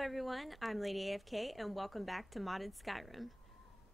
everyone, I'm Lady AFK and welcome back to Modded Skyrim.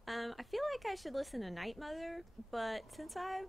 Um, I feel like I should listen to Night Mother, but since I've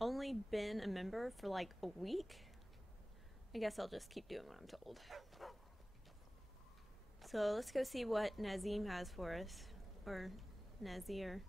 only been a member for like a week, I guess I'll just keep doing what I'm told. So let's go see what Nazim has for us, or Nazir.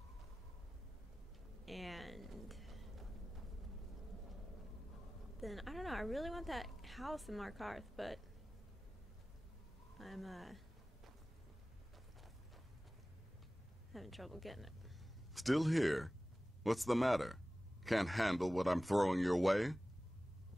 And then, I don't know, I really want that house in Markarth, but I'm uh having trouble getting it. Still here? What's the matter? Can't handle what I'm throwing your way?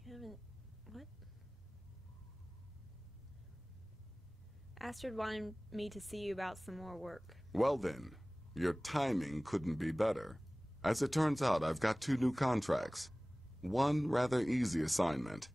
You haven't what? Astrid wanted me to see you about some more work. Well then, your timing couldn't be better. As it turns out, I've got two new contracts. One rather easy assignment,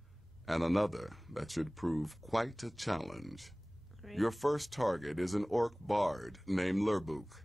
and another that should prove quite a challenge. Right? Your first target is an orc bard named Lurbuk.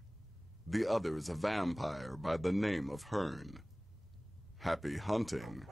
The other is a vampire by the name of Hearn. Happy hunting.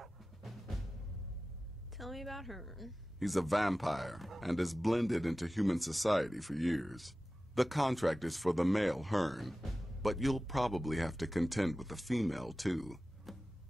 Tell me about Hearn. He's a vampire and has blended into human society for years. The contract is for the male Hearn, but you'll probably have to contend with the female too.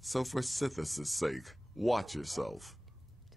So for Sithis' sake, watch yourself.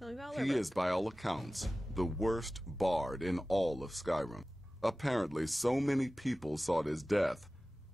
Tell me about He is, by all accounts, the worst bard in all of Skyrim. Apparently, so many people sought his death,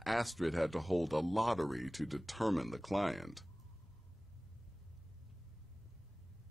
Astrid had to hold a lottery to determine the client.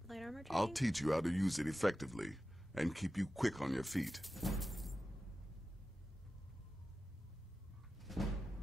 Light armor training? I'll teach you how to use it effectively and keep you quick on your feet.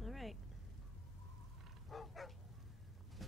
Alright.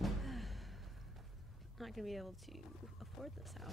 Not gonna be able to afford this house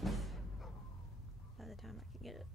by the time I can get it.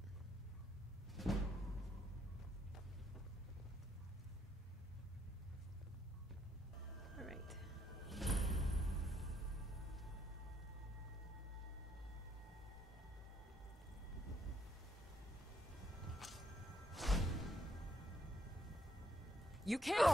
You. Can't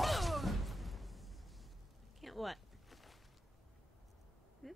what? Hmm?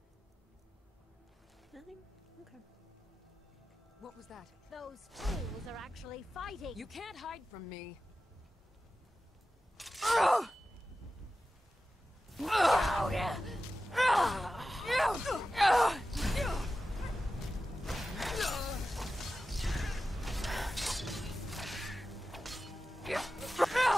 Nothing? Okay. What was that? Those fools are actually fighting. You can't hide from me.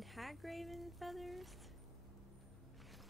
Need Hagraven feathers?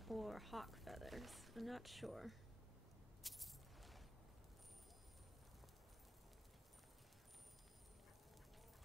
Or hawk feathers? I'm not sure.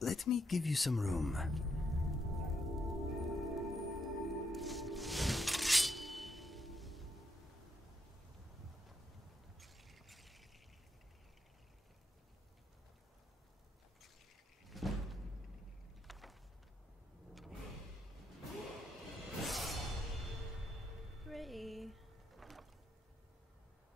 Let me give you some room.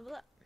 Level up.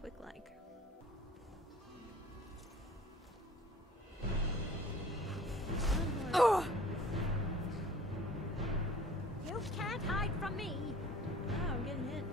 Quick like? Oh, You can't hide from me. oh, I'm getting hit.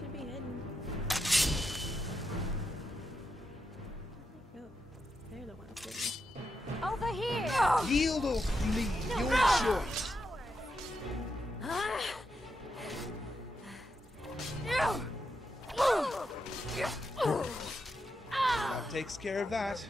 Should be hidden. Where'd they go? They're the Yield or flee, your choice. Takes care of that.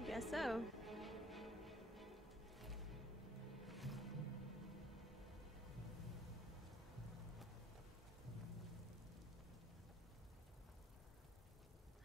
I guess so.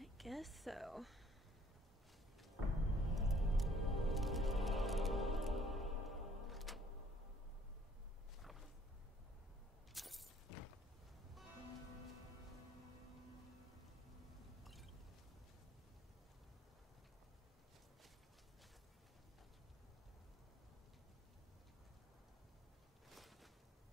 I guess so.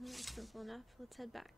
Well, simple enough. Let's head back.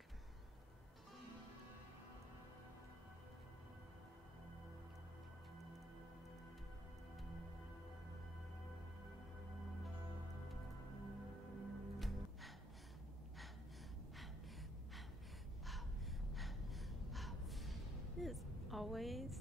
It is always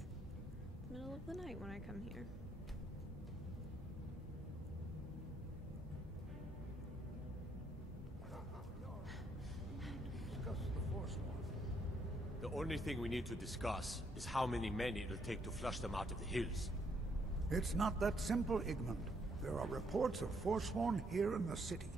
the middle of the night when I come here. The only thing we need to discuss is how many men it'll take to flush them out of the hills. It's not that simple, Igmund. There are reports of Forsworn here in the city.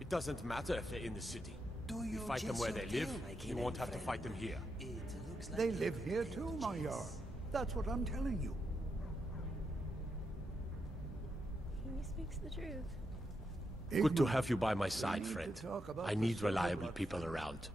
It doesn't matter if they're in the city. Do You you fight them where they live, feel like you won't have to fight them here. It looks like They live here too, changes. Majar. That's what I'm telling you. He speaks the truth. Good to have you by my side, friend. I need reliable people around.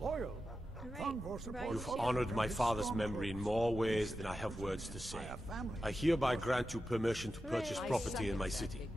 Loyal. Right, Thongvor right. supports You've honored my father's memory in more ways than I have words to say. I have family. I hereby grant you permission to purchase property in my city.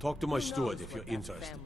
Talk to my steward if you're interested.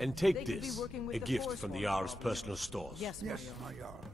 And take this, a gift from the One, Jarl's probably. personal stores. Yes, Yes, Mayor. Majar.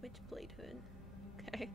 Which blade hood? Okay.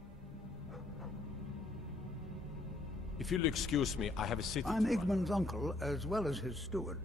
If you'll excuse me, I have a city I'm to. Igmund's uncle as well as his steward.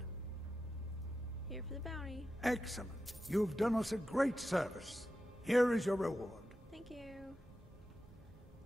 Here for the bounty. Excellent. You've done us a great service. Here is your reward. Thank you.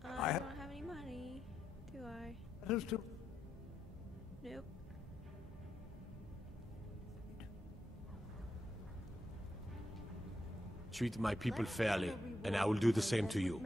Uh, I I don't have any money, do I? That is to Nope. Treat my people fairly, and I will do the same to you.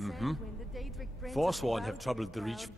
Mm-hmm. Forsworn have troubled the reach.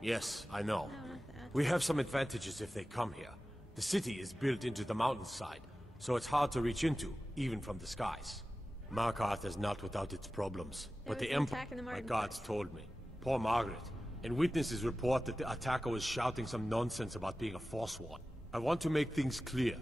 Yes, I know. No, not that. We have some advantages if they come here. The city is built into the mountainside, so it's hard to reach into, even from the skies. Markarth is not without its problems, but the Empire, the my guards told me. Poor Margaret. And witnesses report that the attacker was shouting some nonsense about being a Forsworn. I want to make things clear.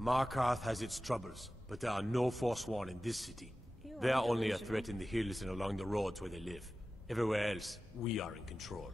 Markarth has its troubles, but there are no Forsworn in this city. You They are are only a threat in the hills and along the roads where they live. Everywhere else, we are in control.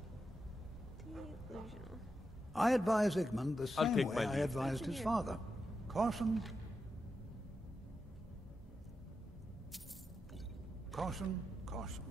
Delusional. I advise Igmund the same way my I advised his father. Caution. Caution, caution.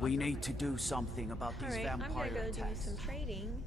We need to do something about these Alright, I'm gonna vampire go do some trading,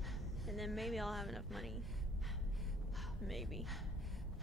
and then maybe I'll have enough money. Maybe.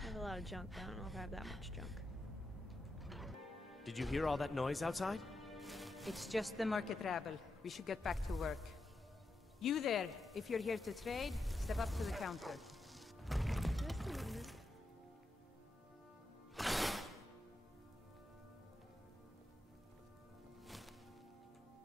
I have a lot of junk, but I don't know if I have that much junk. Did you hear all that noise outside? It's just the market rabble. We should get back to work. You there, if you're here to trade, step up to the counter. Just a moment.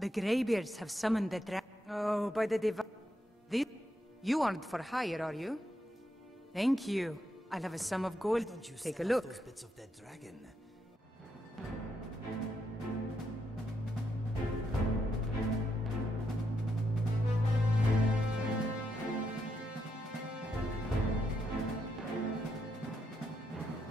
The Greybeards have summoned the dragon. Oh, by the divine... This... You aren't for hire, are you? Thank you. I'll have a sum of gold. Don't you Take a look. those bits of dead dragon?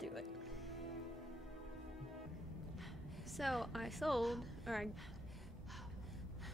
Do it. So I sold, or I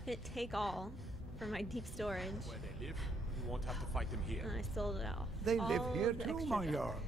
hit take all for my deep storage, Where they live, you won't have to fight them here. and I sold it off. They live here the too, my junk. Jarl.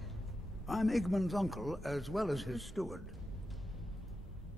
I'm Igmund's uncle as well as his steward.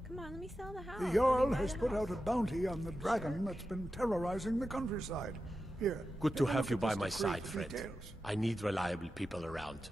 Come on, let me sell the house. The Jarl has the put house. out a bounty on the dragon that's been terrorizing the countryside. Here. Good to have you by my side, for friend. details. I need reliable people around.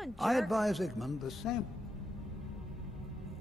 On, I advise Igmund the same.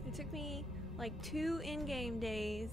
It took me like two in-game days.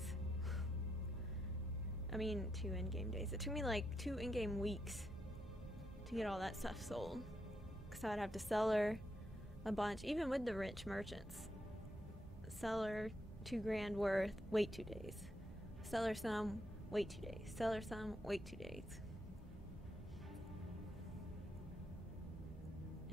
I mean, two in-game days. It took me like two in-game weeks to get all that stuff sold. Because I'd have to sell her a bunch, even with the rich merchants. Sell her two grand worth, wait two days. Sell her some, wait two days. Sell her some, wait two days.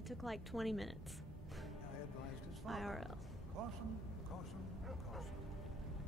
It took like 20 minutes. I advised his father. IRL. Caution, caution, caution.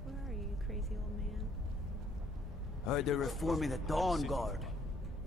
Where are you, crazy old man? Heard they're reforming the Dawnguard.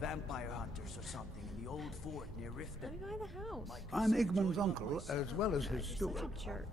Vampire hunters or something in the old fort near Let Riften. me buy the house. I'm Igmund's uncle as well as his steward. such a jerk.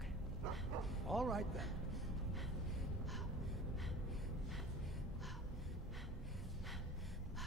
All right then.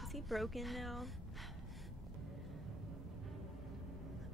Is he broken now?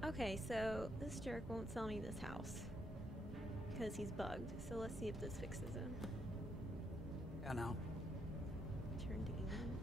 Okay, so this jerk won't sell me this house. Because he's bugged. So let's see if this fixes him. Yeah, now. Turn to England.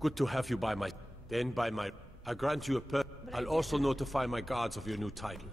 Good to have you by my... Then by my... I grant you a per... But I I'll also didn't- notify my guards of your new title.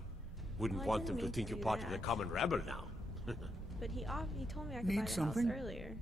Wouldn't Well, want them to mean to think you're do part of the common rebel now. But he off he told me I could Need buy the something? house earlier.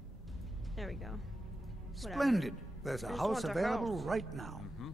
There we go. Whatever. Splendid. There's a house want a available house. right now. Mm-hmm.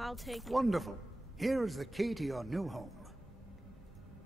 I'll take it. Wonderful. Here is the key to your new home.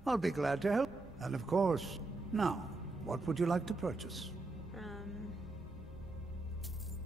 I'll be glad to help. And of course, now, what would you like to purchase? Um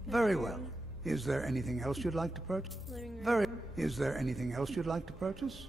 Very well. Is there anything else you'd like to purchase? living room. Very. Is there anything else you'd like to purchase?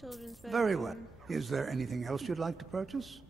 Children's bedroom. Very well. Is there anything else you'd like to purchase?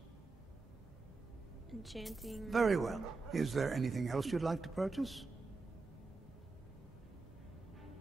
Enchanting. Very well. Is there anything else you'd like to purchase?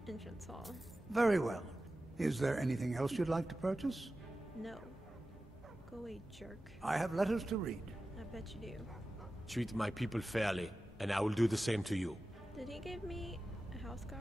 Entrance hall. Very well. Is there anything else you'd like to purchase? No. Go away, jerk. I have letters to read. I bet you do. Treat my people fairly, and I will do the same to you. Did he give me a house girl?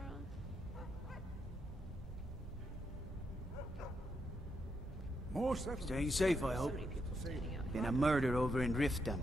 More settlements. Staying safe, I So hope. many people standing out Been a murder over in Riften.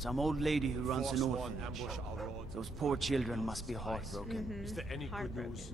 Some old lady who runs an orphanage. ambush our roads. Those poor children must be heartbroken. Mm-hmm. Is there any good Heartbroken. news?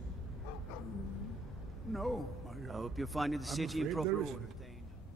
No, I I, hope you're finding the I'm city in proper order.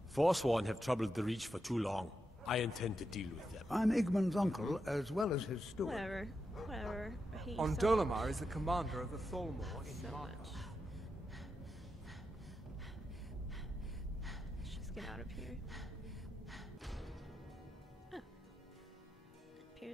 Forsworn have troubled the Reach for too long. I intend to deal with them. I'm Igmund's uncle as well as his steward. Whatever. Whatever. I On so, Dolomar is the commander of the Thalmor in so Markarth.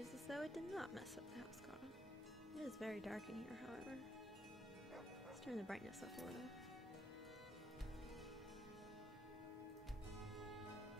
Appears as though it did not mess up the house girl. It is very dark in here, however. Let's turn the brightness up a little.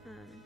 Um,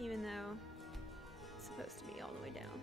even though it's supposed to be all the way down.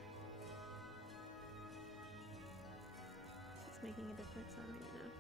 Is this making a difference? I don't even know.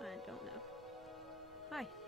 I don't know.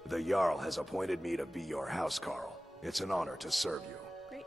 The Jarl has appointed me to be your housecarl. It's an honor to serve you. Great.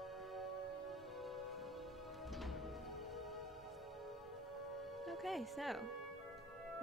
Okay, so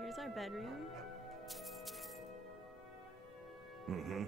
here's our bedroom. Mm-hmm. I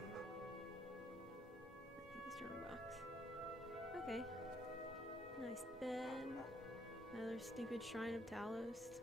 think the strong box. Okay. Nice bed. Another stupid shrine of Talos.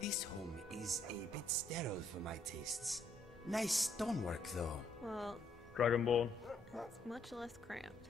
This home is a bit sterile for my tastes. Nice stonework, though. Well, Dragonborn. it's much less cramped.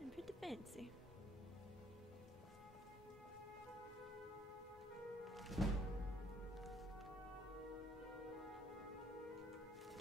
And pretty fancy.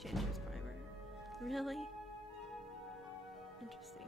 Changer's primer. Really? Interesting.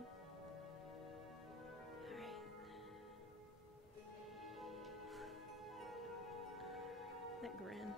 that grin.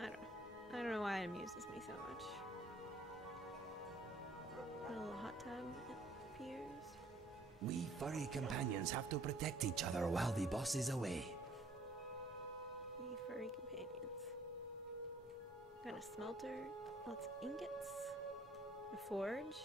I don't I don't know why it amuses me so much. A little hot tub appears. We furry companions have to protect each other while the boss is away. We furry companions. Got a smelter, lots of ingots, a forge,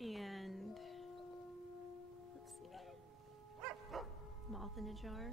and Moth in a jar.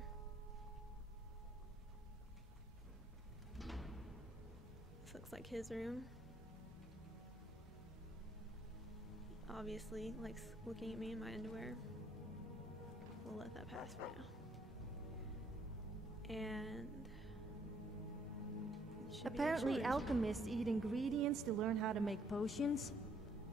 This looks like his room. Obviously likes looking at me in my underwear. We'll let that pass for now. And it should be the Apparently, alchemists eat ingredients to learn how to make potions.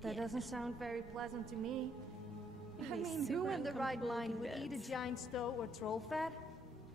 That Yeah. doesn't sound very pleasant to me. It'd I mean, who super in the right uncomfortable mind would looking eat a giant stoat or troll fat?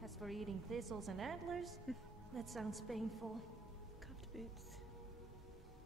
As for eating thistles and antlers, that sounds painful. Cuffed boots.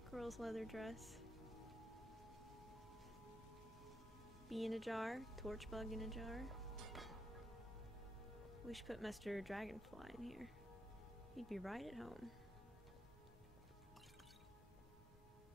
Girl's leather dress. Bee in a jar. Torch bug in a jar. We should put Mr. Dragonfly in here. He'd be right at home.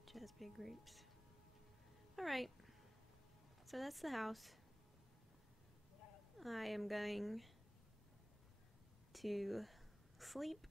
Jazbay grapes. Alright. So that's the house. I am going to sleep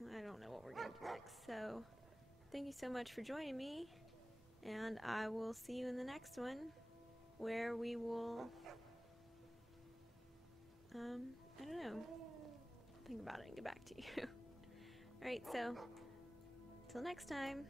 I don't know what we're going to do next. So, thank you so much for joining me, and I will see you in the next one, where we will, um, I don't know, think about it and get back to you. Alright, so, till next time.